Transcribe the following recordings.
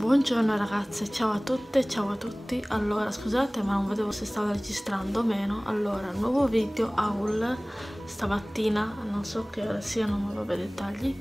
Buongiorno ragazze, ciao a tutte, ciao a tutti. Allora, scusate ma non vedevo se stava registrando o meno. Allora, nuovo video haul stamattina Non so che ora siano, ma vabbè dettagli.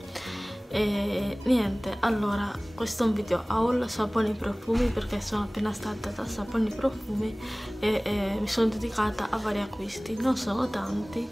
E niente, allora, questo è un video haul saponi profumi perché sono appena stata da saponi profumi e, e mi sono dedicata a vari acquisti, non sono tanti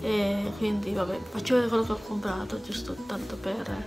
e quindi vabbè, faccio vedere quello che ho comprato giusto? Tanto per,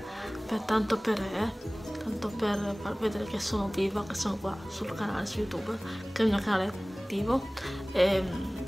per tanto per eh tanto per far vedere che sono viva, che sono qua sul canale su YouTube, che è il mio canale attivo. E, ehm,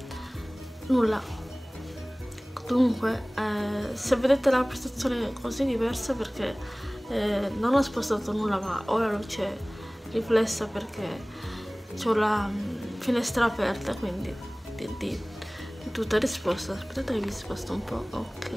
nulla. Dunque, eh, se vedete la prestazione così diversa perché eh, non ho spostato nulla ma ho la luce riflessa perché ho la mm, finestra aperta quindi di, di, di tutta risposta aspettate che vi sposto un po' ok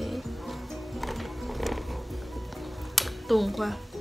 dunque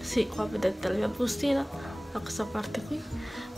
sì qua vedete la mia bustina da questa parte qui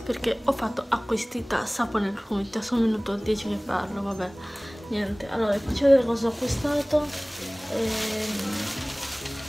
perché ho fatto acquisti da sapone profumi sono un minuto 10 che parlo vabbè niente. Allora vi faccio vedere cosa ho acquistato. Ehm,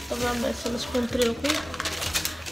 dove ho messo lo scontrino qui.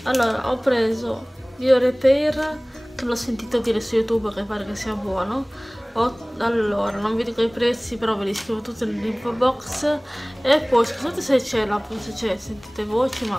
Allora ho preso Bio Repair che l'ho sentito dire su youtube che pare che sia buono. Ho, allora non vi dico i prezzi però ve li scrivo tutti nell'info box. E poi scusate se c'è la se c'è sentite voci ma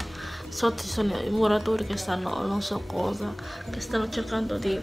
sotto ci sono i muratori che stanno non so cosa che stanno cercando di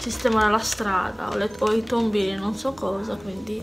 sistemare la strada o, le, o i tombini non so cosa quindi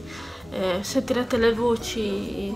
eh, sentirete le voci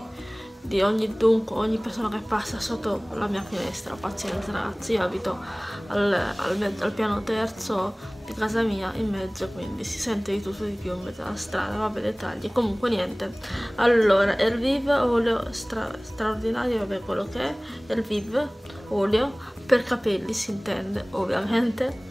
di ogni dunque ogni persona che passa sotto la mia finestra pazienza ragazzi io abito al, al, al, piano terzo di casa mia in mezzo quindi si sente di tutto di più in mezzo alla strada vabbè dettagli. Comunque niente. Allora il Viv olio stra, straordinario vabbè quello che è. Il Viv olio per capelli si intende ovviamente.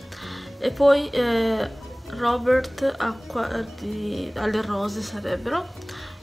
E poi eh, Robert acqua di, alle rose sarebbero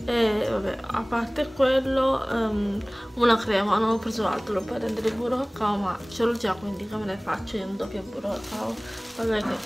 e vabbè a parte quello um, una crema non ho preso altro per rendere il burro cacao ma ce l'ho già quindi che me ne faccio io un doppio burro cacao? Vabbè che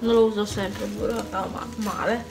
non lo uso sempre il burro cacao ma male.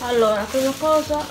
Allora prima cosa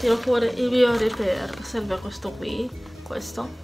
tiro fuori il mio repair serve questo qui questo.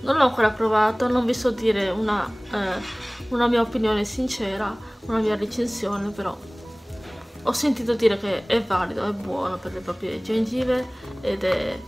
Non l'ho ancora provato non vi so dire una, eh, una mia opinione sincera una mia recensione però ho sentito dire che è valido, è buono per le proprie gengive ed è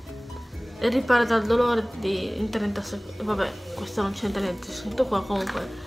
ripara dal dolore di, in 30 secondi. Vabbè questo non c'entra niente scritto qua comunque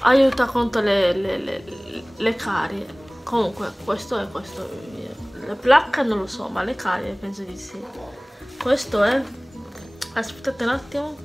aiuta contro le, le, le, le, carie. Comunque questo è questo. Le placche non lo so ma le carie penso di sì. Questo è aspettate un attimo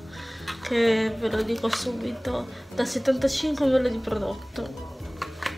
che ve lo dico subito. Da 75 ml di prodotto.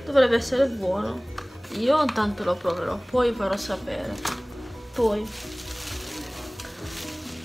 Dovrebbe essere buono io intanto lo proverò poi farò sapere. Poi.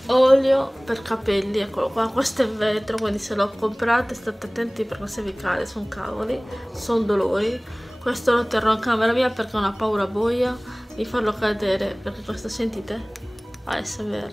Olio per capelli eccolo qua. Questo è vetro quindi se lo comprate state attenti perché se vi cade sono cavoli sono dolori. Questo lo terrò in camera mia perché ho una paura boia di farlo cadere. Perché questo sentite? ASMR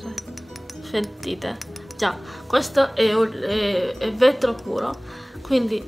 sentite? Già questo è, è, è vetro puro. Quindi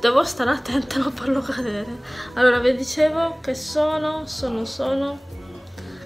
devo stare attenta a non farlo cadere. Allora vi dicevo che sono sono sono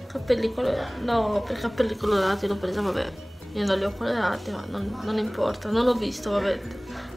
capelli colorati. No per capelli colorati l'ho presa vabbè io non li ho colorati ma non, non importa non ho visto vabbè.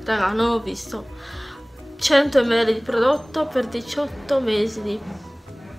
Raga non ho visto. 100 ml di prodotto per 18 mesi di,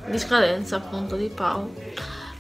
di scadenza appunto di Pau.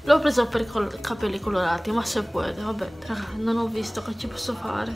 L'ho preso per i capelli colorati ma se può vabbè raga non ho visto che ci posso fare.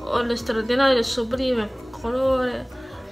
Ho le straordinarie sublime colore,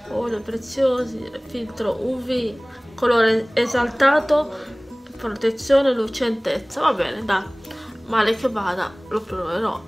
olio preziosi, filtro UV, colore esaltato, protezione, lucentezza, va bene dai, male che vada lo proverò,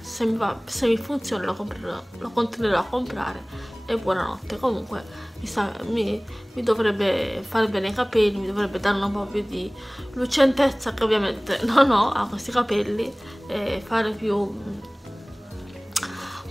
se mi, va, se mi funziona lo, comprerò, lo continuerò a comprare. E buonanotte, comunque mi, sta, mi, mi, dovrebbe fare bene i capelli, mi dovrebbe dare un po' più di lucentezza che ovviamente non ho a questi capelli e fare più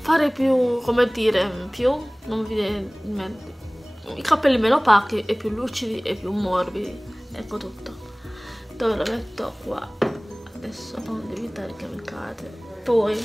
fare più, come dire, più, non vi i capelli meno opachi e più lucidi e più morbidi, ecco tutto. Dove lo metto? Qua. Adesso devo evitare che mi cade. Poi,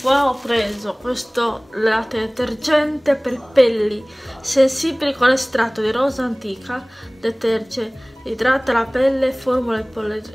qua ho preso questo latte detergente per pelli sensibili con estratto di rosa antica deterge idrata la pelle formula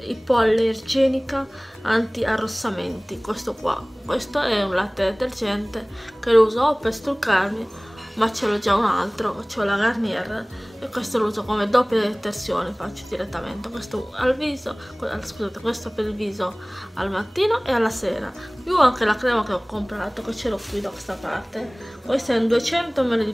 ipoallergenica anti-arrossamenti. Questo qua questo è un latte detergente che lo uso per struccarmi ma ce l'ho già un altro, c'ho la Garnier e questo lo uso come doppia detersione, faccio direttamente questo al viso, scusate, questo per il viso al mattino e alla sera, più anche la crema che ho comprato, che ce l'ho qui da questa parte, questo è un 200 ml di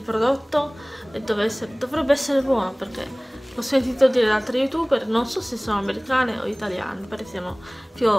prodotto e essere, dovrebbe essere buono perché ho sentito dire da altri youtuber, non so se sono americane o italiane, perché siano più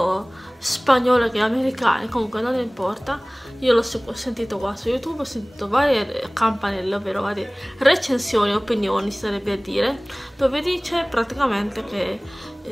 spagnole che americane, comunque non importa. Io l'ho sentito qua su YouTube, ho sentito varie campanelle, ovvero varie recensioni, opinioni, sarebbe a dire, dove dice praticamente che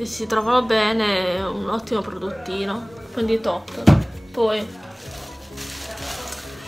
si trovano bene, un ottimo prodottino, quindi top. Poi,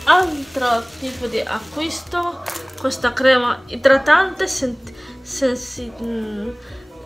altro tipo di acquisto, questa crema idratante, sentite sensi mm,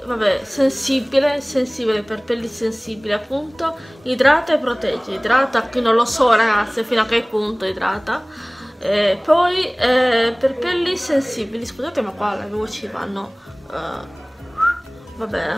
vabbè, sensibile, sensibile per pelli sensibili appunto, idrata e protegge, idrata chi non lo so ragazzi fino a che punto idrata, eh, poi eh, per pelli sensibili, scusate ma qua le voci vanno, uh, vabbè,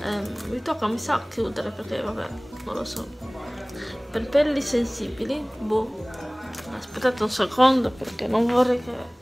eh, mi tocca mi sa chiudere perché vabbè, non lo so, per pelli sensibili, boh, aspettate un secondo perché non vorrei che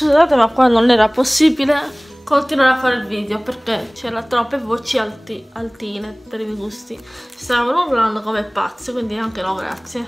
Scusate ma qua non era possibile continuare a fare il video perché c'erano troppe voci alti, altine per i miei gusti. Stavano urlando come pazzi, quindi anche no, grazie.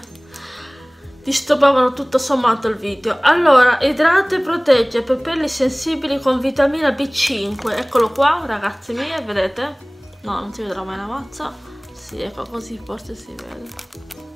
Disturbavano tutto sommato il video. Allora, idrata e protegge per pelli sensibili con vitamina B5. Eccolo qua, ragazzi miei, vedete? No, non si vedrà mai la mazza. Sì, ecco così forse si vede.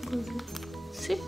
Così. Sì,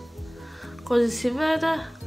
così si vede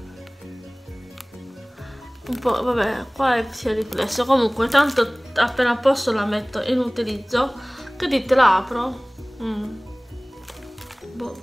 un po' vabbè qua si è riflesso. Comunque tanto appena posso la metto in utilizzo. Che dite la apro? Mm. boh,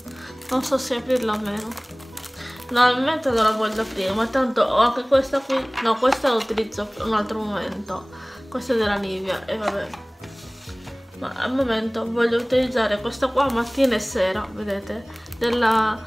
non so se aprirla o meno. Normalmente non la voglio aprire ma tanto ho anche questa qui. No questa la utilizzo per un altro momento. Questa è della Nivea e vabbè. Ma al momento voglio utilizzare questa qua mattina e sera vedete? Della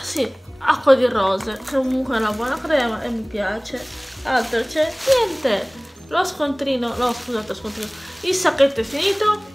sì acqua di rose. Che comunque è una buona crema e mi piace. Altro c'è niente. Lo scontrino no scusate scontrino. Il sacchetto è finito.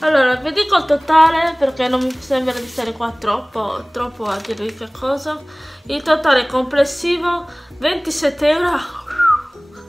Allora vi dico il totale perché non mi sembra di stare qua troppo troppo a dirvi che cosa. Il totale complessivo 27 euro.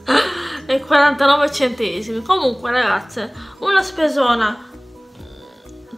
E 49 centesimi. Comunque ragazze una spesona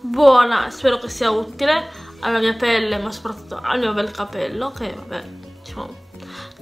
buona spero che sia utile alla mia pelle ma soprattutto al mio bel capello che vabbè diciamo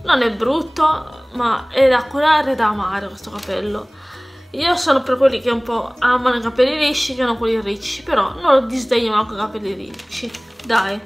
non è brutto ma è da curare e da amare questo capello. Io sono per quelli che un po' amano i capelli lisci che non quelli ricci però non disdegno anche i capelli ricci. Dai.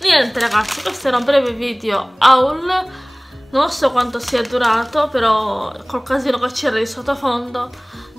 Niente ragazzi questo era un breve video haul. Non so quanto sia durato però col casino che c'era di sottofondo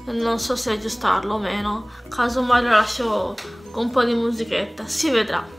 non so se aggiustarlo o meno casomai lo lascio con un po' di musichetta si vedrà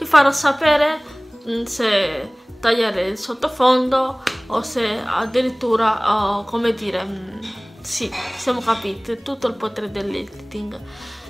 vi farò sapere mm, se tagliare il sottofondo o se addirittura, oh, come dire, mm, sì, siamo capiti, tutto il potere dell'editing.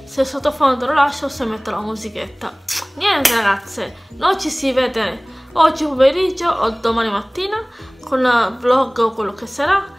Se il sottofondo lo lascio o se metto la musichetta. Niente ragazze, noi ci si vede oggi pomeriggio o domani mattina con il vlog o quello che sarà.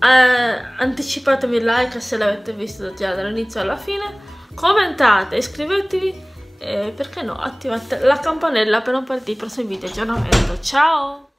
Eh, anticipatemi il like se l'avete visto già dall'inizio alla fine. Commentate, iscrivetevi e perché no attivate la campanella per non perdere i prossimi video aggiornamento ciao